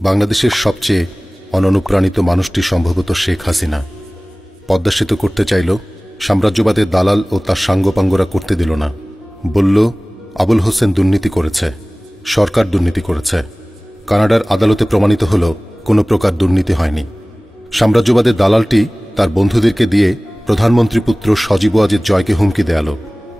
বাংলাদেশের সবচেয়ে অননুপ্রাণিত মানুষটি সম্ভবত শেখ হাসিনা। পদ্মা সেতু করতে চাইল সাম্রাজ্যবাদের দালাল ও তার সাঙ্গপাঙ্গরা করতে দিল না। বলল, আবুল হোসেন দুর্নীতি করেছে, সরকার দুর্নীতি করেছে। কানাডার আদালতে প্রমাণিত হল, কোনো প্রকার দুর্নীতি হয়নি। সাম্রাজ্যবাদের দালালটি তার বন্ধুদেরকে দিয়ে প্রধানমন্ত্রী পুত্র সজীব ওয়াজের জয়কে হুমকি দেয়াল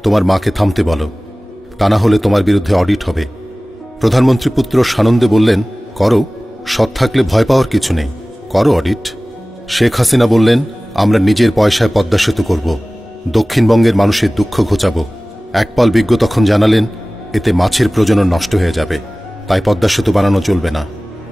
তোমার মাকে থামতে বলো। তা না হলে তোমার বিরুদ্ধে অডিট হবে। প্রধানমন্ত্রী পুত্র সানন্দে বললেন, করো। সৎ থাকলে ভয় পাওয়ার কিছু নেই। করো, অডিট। শেখ হাসিনা বললেন, আমরা নিজের পয়সায় পদ্মা সেতু করব। দক্ষিণবঙ্গের মানুষের দুঃখ ঘোচাব। একপাল বিজ্ঞ তখন জানালেন, এতে মাছের প্রজনন নষ্ট হয়ে যাবে। তাই পদ্মা সেতু বানানো চলবে না।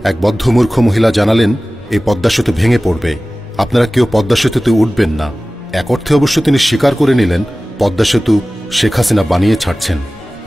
এক বদ্ধমূর্খ মহিলা জানালেন, এই পদ্মা সেতু ভেঙে পড়বে। আপনারা কেউ পদ্মা সেতুতে উঠবেন না। এক অর্থে অবশ্য তিনি স্বীকার করে নিলেন পদ্মা সেতু শেখ হাসিনা বানিয়ে ছাড়ছেন।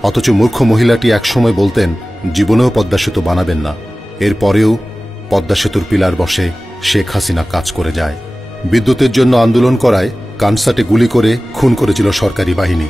অথচ মূর্খ মহিলাটি একসময় বলতেন, জীবনেও পদ্মা সেতু বানাবেন না। এরপরেও পদ্মা সেতুর পিলার বসে শেখ হাসিনা কাজ করে যায়। বিদ্যুতের জন্য আন্দোলন করায় কানসাটে গুলি করে খুন করেছিল সরকারি বাহিনী।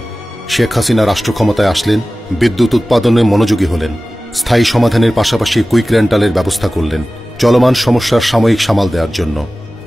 শেখ হাসিনা রাষ্ট্র ক্ষমতায় আসলেন, বিদ্যুৎ উৎপাদনে মনোযোগী হলেন, স্থায়ী সমাধানের পাশাপাশি কুইক রেন্টালের ব্যবস্থা করলেন, চলমান সমস্যার সাময়িক সামাল দেওয়ার জন্য।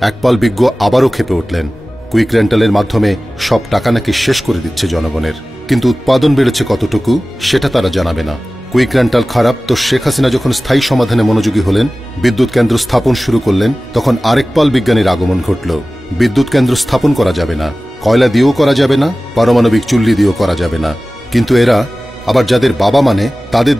একপাল বিজ্ঞ আবারও খেপে উঠলেন, কুইক রেন্টালের মাধ্যমে সব টাকা নাকি শেষ করে দিচ্ছে জনগণের। কিন্তু উৎপাদন বেড়েছে কতটুকু, সেটা তারা জানাবে না। কুইক রেন্টাল খারাপ, তো শেখ হাসিনা যখন স্থায়ী সমাধানে মনোযোগী হলেন, বিদ্যুৎ কেন্দ্র স্থাপন শুরু করলেন, তখন আরেক পাল বিজ্ঞানীর আগমন ঘটল। বিদ্যুৎ কেন্দ্র স্থাপন করা যাবে না। কয়লা দিয়েও করা যাবে না, পারমাণবিক চুল্লি দিয়েও করা যাবে না। কিন্তু এরা, আবার যাদের বাবা মানে তাদের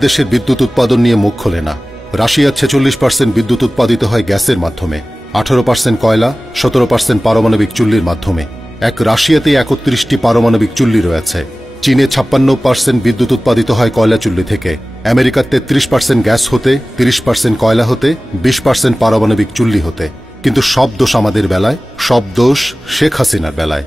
দেশের বিদ্যুৎ উৎপাদন নিয়ে মুখ খোলে না। রাশিয়ার ছেচল্লিশ পার্সেন্ট বিদ্যুৎ উৎপাদিত হয় গ্যাসের মাধ্যমে, আঠারো পার্সেন্ট কয়লা, সতেরো পার্সেন্ট পারমাণবিক চুল্লির মাধ্যমে। এক রাশিয়াতে একত্রিশটি পারমাণবিক চুল্লি রয়েছে। চীনে ছাপ্পান্ন পার্সেন্ট বিদ্যুৎ উৎপাদিত হয় কয়লা চুল্লি থেকে। আমেরিকার তেত্রিশ পার্সেন্ট গ্যাস হতে, তিরিশ পার্সেন্ট কয়লা হতে, বিশ পার্সেন্ট পারমাণবিক চুল্লি হতে। কিন্তু সব দোষ আমাদের বেলায়, সব দোষ শেখ হাসিনার বেলায়।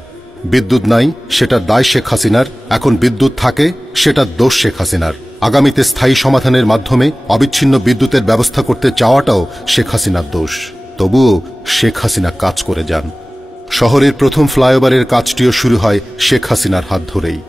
বিদ্যুৎ নাই সেটার দায় শেখ হাসিনার, এখন বিদ্যুৎ থাকে সেটার দোষ শেখ হাসিনার। আগামীতে স্থায়ী সমাধানের মাধ্যমে অবিচ্ছিন্ন বিদ্যুতের ব্যবস্থা করতে চাওয়াটাও শেখ হাসিনার দোষ। তবুও শেখ হাসিনা কাজ করে যান। শহরের প্রথম ফ্লাইওভারের কাজটিও শুরু হয় শেখ হাসিনার হাত ধরেই।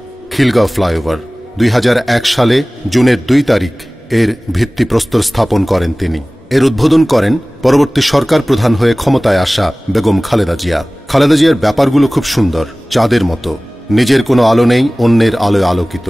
খিলগাঁও ফ্লাইওভার, দুই হাজার এক সালে জুনের দুই তারিখ এর ভিত্তিপ্রস্তর স্থাপন করেন তিনি। এর উদ্বোধন করেন পরবর্তী সরকার প্রধান হয়ে ক্ষমতায় আসা বেগম খালেদা জিয়া। খালেদা জিয়ার ব্যাপারগুলো খুব সুন্দর, চাঁদের মতো। নিজের কোনো আলো নেই, অন্যের আলোয় আলোকিত।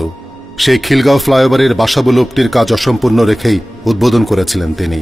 সেই খিলগাঁও ফ্লাইওভারের বাসাবুলোপটির কাজ অসম্পূর্ণ রেখেই উদ্বোধন করেছিলেন তিনি।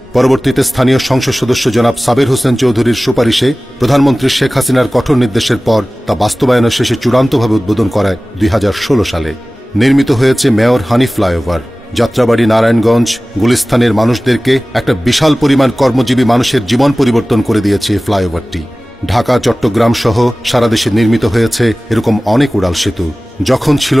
পরবর্তীতে স্থানীয় সংসদ সদস্য জনাব সাবের হোসেন চৌধুরীর সুপারিশে প্রধানমন্ত্রী শেখ হাসিনার কঠোর নির্দেশের পর তা বাস্তবায়নের শেষে চূড়ান্তভাবে উদ্বোধন করায় দুই হাজার ষোলো সালে। নির্মিত হয়েছে মেয়র হানি ফ্লাইওভার। যাত্রাবাড়ি নারায়ণগঞ্জ গুলিস্তানের মানুষদেরকে একটা বিশাল পরিমাণ কর্মজীবী মানুষের জীবন পরিবর্তন করে দিয়েছে ফ্লাইওভারটি। ঢাকা, চট্টগ্রাম সহ সারা দেশে নির্মিত হয়েছে এরকম অনেক উড়াল সেতু। যখন ছিল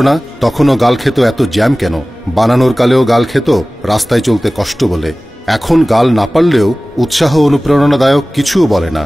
না, তখনও গাল খেত এত জ্যাম কেন? বানানোর কালেও গাল খেত রাস্তায় চলতে কষ্ট বলে। এখন গাল না পারলেও উৎসাহ অনুপ্রেরণাদায়ক কিছুও বলে না।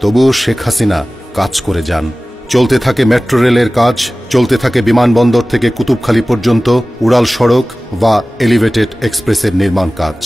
তবুও শেখ হাসিনা কাজ করে যান। চলতে থাকে মেট্রো রেলের কাজ, চলতে থাকে বিমানবন্দর থেকে কুতুবখালি পর্যন্ত উড়াল সড়ক বা এলিভেটেড এক্সপ্রেসের নির্মাণ কাজ।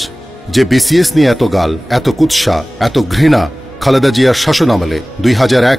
যে বিসিএস নিয়ে এত গাল, এত কুৎসা, এত ঘৃণা, খালেদা জিয়ার শাসন আমলে দুই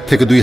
থেকে দুই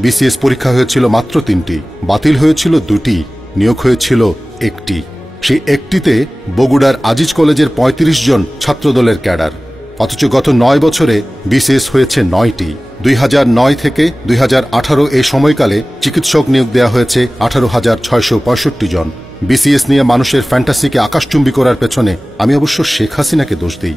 বিসিএস পরীক্ষা হয়েছিল মাত্র তিনটি, বাতিল হয়েছিল দুটি, নিয়োগ হয়েছিল একটি। সেই একটিতে বগুড়ার আজিজ কলেজের ৩৫ জন ছাত্রদলের ক্যাডার। অথচ গত নয় বছরে বিসিএস হয়েছে নয়টি। দুই নয় থেকে দুই হাজার আঠারো এই সময়কালে চিকিৎসক নিয়োগ দেওয়া হয়েছে আঠারো হাজার ছয়শো পঁয়ষট্টি জন। বিসিএস নিয়ে মানুষের ফ্যান্টাসিকে আকাশচুম্বী করার পেছনে আমি অবশ্য শেখ হাসিনাকে দোষ দিই।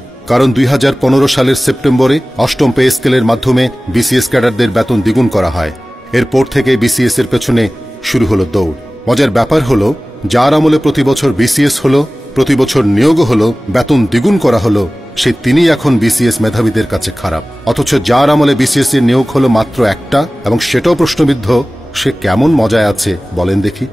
কারণ দুই হাজার পনেরো সালের সেপ্টেম্বরে অষ্টম পে স্কেলের মাধ্যমে বিসিএস ক্যাডারদের বেতন দ্বিগুণ করা হয়। এরপর থেকে বিসিএস এর পেছনে শুরু হলো দৌড়। মজার ব্যাপার হলো যার আমলে প্রতি বছর বিসিএস হলো, প্রতি বছর নিয়োগও হলো, বেতন দ্বিগুণ করা হলো, সে তিনি এখন বিসিএস মেধাবীদের কাছে খারাপ। অথচ যার আমলে বিসিএস এর নিয়োগ হলো মাত্র একটা, এবং সেটাও প্রশ্নবিদ্ধ, সে কেমন মজায় আছে বলেন দেখি।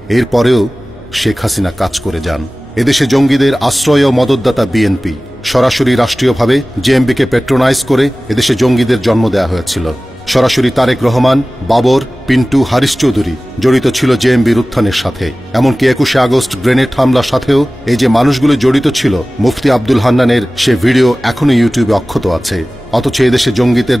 এরপরেও শেখ হাসিনা কাজ করে যান। এদেশে জঙ্গিদের আশ্রয় ও মদতদাতা বিএনপি সরাসরি রাষ্ট্রীয়ভাবে জেএমবিকে পেট্রোনাইজ করে এদেশে জঙ্গিদের জন্ম দেওয়া হয়েছিল। সরাসরি তারেক রহমান, বাবর, পিন্টু হারিস চৌধুরী জড়িত ছিল জেএমবির উত্থানের সাথে। এমনকি একুশে আগস্ট গ্রেনেড হামলার সাথেও এই যে মানুষগুলো জড়িত ছিল, মুফতি আব্দুল হান্নানের সে ভিডিও এখনও ইউটিউবে অক্ষত আছে। অথচ এদেশে জঙ্গিদের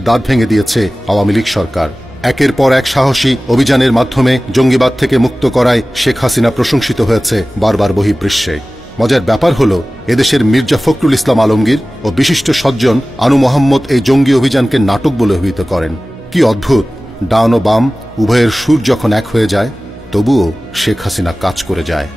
দাঁত ভেঙে দিয়েছে আওয়ামী লীগ সরকার। একের পর এক সাহসী অভিযানের মাধ্যমে জঙ্গিবাদ থেকে মুক্ত করায় শেখ হাসিনা প্রশংসিত হয়েছে বারবার বহির্বৃশ্যে মজার ব্যাপার হল, এদেশের মির্জা ফখরুল ইসলাম আলমগীর ও বিশিষ্ট সজ্জন আনু মোহাম্মদ এই জঙ্গি অভিযানকে নাটক বলে অভিহিত করেন। কি অদ্ভুত? ডান ও বাম উভয়ের সুর যখন এক হয়ে যায়, তবুও শেখ হাসিনা কাজ করে যায়।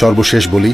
সর্বশেষ বলি,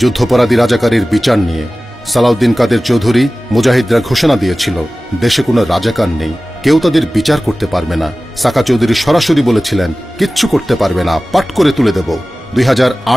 যুদ্ধপরাধী রাজাকারের বিচার নিয়ে। সালাউদ্দিন কাদের চৌধুরী মুজাহিদরা ঘোষণা দিয়েছিল, দেশে কোনো রাজাকার নেই, কেউ তাদের বিচার করতে পারবে না। সাকা চৌধুরী সরাসরি বলেছিলেন, কিচ্ছু করতে পারবে না, পাট করে তুলে দেব। দুই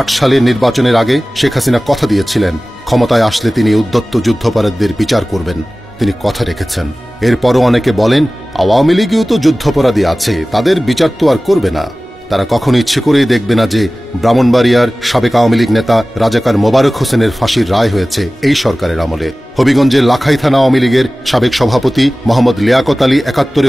সালের নির্বাচনের আগে শেখ হাসিনা কথা দিয়েছিলেন, ক্ষমতায় আসলে তিনি উদ্যত্ত যুদ্ধপরাধীদের বিচার করবেন। তিনি কথা রেখেছেন। এরপরও অনেকে বলেন আওয়ামী লীগেও তো যুদ্ধপরাধী আছে, তাদের বিচার তো আর করবে না। তারা কখনো ইচ্ছে করেই দেখবে না যে ব্রাহ্মণবাড়িয়ার সাবেক আওয়ামী লীগ নেতা রাজাকার মোবারক হোসেনের ফাঁসির রায় হয়েছে এই সরকারের আমলে। হবিগঞ্জের লাখাই থানা আওয়ামী লীগের সাবেক সভাপতি মোহাম্মদ লিয়াকত আলী একাত্তরে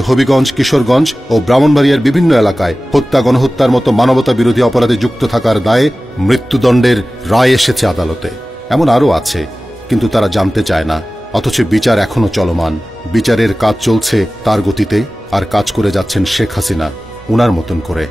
হবিগঞ্জ, কিশোরগঞ্জ ও ব্রাহ্মণবাড়িয়ার বিভিন্ন এলাকায় হত্যা, গণহত্যার মতো মানবতা বিরোধী অপরাধে যুক্ত থাকার দায়ে মৃত্যুদণ্ডের রায় এসেছে আদালতে। এমন আরও আছে, কিন্তু তারা জানতে চায় না। অথচ বিচার এখনও চলমান। বিচারের কাজ চলছে তার গতিতে আর কাজ করে যাচ্ছেন শেখ হাসিনা, উনার মতন করে।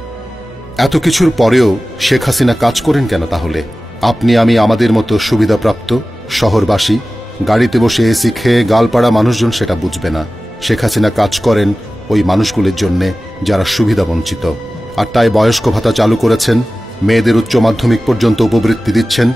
এত কিছুর পরেও শেখ হাসিনা কাজ করেন কেন তাহলে? আপনি আমি আমাদের মতো সুবিধাপ্রাপ্ত, শহরবাসী, গাড়িতে বসে এসি খেয়ে গালপাড়া মানুষজন সেটা বুঝবে না। শেখ হাসিনা কাজ করেন ওই মানুষগুলির জন্যে যারা সুবিধা বঞ্চিত। আর তাই বয়স্ক ভাতা চালু করেছেন, মেয়েদের উচ্চ মাধ্যমিক পর্যন্ত উপবৃত্তি দিচ্ছেন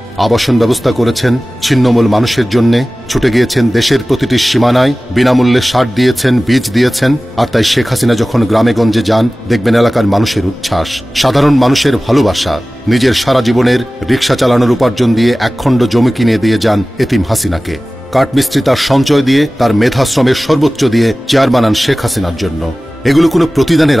আবাসন ব্যবস্থা করেছেন, ছিন্নমূল মানুষের জন্য ছুটে গিয়েছেন দেশের প্রতিটি সীমানায়, বিনামূল্যে সার দিয়েছেন, বীজ দিয়েছেন, আর তাই শেখ হাসিনা যখন গ্রামেগঞ্জে যান, দেখবেন এলাকার মানুষের উচ্ছ্বাস। সাধারণ মানুষের ভালোবাসা, নিজের সারা জীবনের রিক্সা চালানোর উপার্জন দিয়ে একখণ্ড জমি কিনে দিয়ে যান এতিম হাসিনাকে। কাঠমিস্ত্রি তার সঞ্চয় দিয়ে, তার মেধাশ্রমের সর্বোচ্চ দিয়ে চেয়ার বানান শেখ হাসিনার জন্য। এগুলো কোনো প্রতিদানের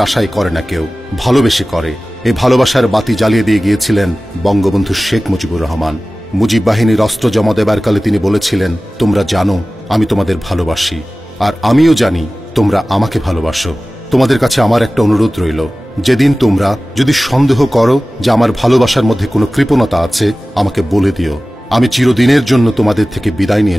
আশায় করে না কেউ, ভালোবেসে করে। এই ভালোবাসার বাতি জ্বালিয়ে দিয়ে গিয়েছিলেন বঙ্গবন্ধু শেখ মুজিবুর রহমান। মুজিব বাহিনীর অস্ত্র জমা দেবার কালে তিনি বলেছিলেন, তোমরা জানো, আমি তোমাদের ভালোবাসি। আর আমিও জানি, তোমরা আমাকে ভালোবাসো। তোমাদের কাছে আমার একটা অনুরোধ রইল। যেদিন তোমরা যদি সন্দেহ করো যে আমার ভালোবাসার মধ্যে কোনো কৃপণতা আছে, আমাকে বলে দিও। আমি চিরদিনের জন্য তোমাদের থেকে বিদায় নিয়ে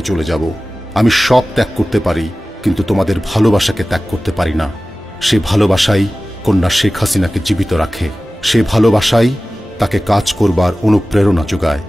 চলে যাব। আমি সব ত্যাগ করতে পারি, কিন্তু তোমাদের ভালোবাসাকে ত্যাগ করতে পারি না। সে ভালোবাসাই কন্যা শেখ হাসিনাকে জীবিত রাখে। সে ভালোবাসাই তাকে কাজ করবার অনুপ্রেরণা যোগায়।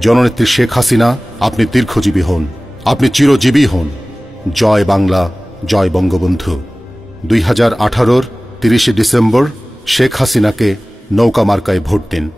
জননেত্রী শেখ হাসিনা, আপনি দীর্ঘজীবী হন। আপনি চিরজীবী হন। জয় বাংলা, জয় বঙ্গবন্ধু। দুই হাজার আঠারোর তিরিশে ডিসেম্বর শেখ হাসিনাকে নৌকা মার্কায় ভোট দিন।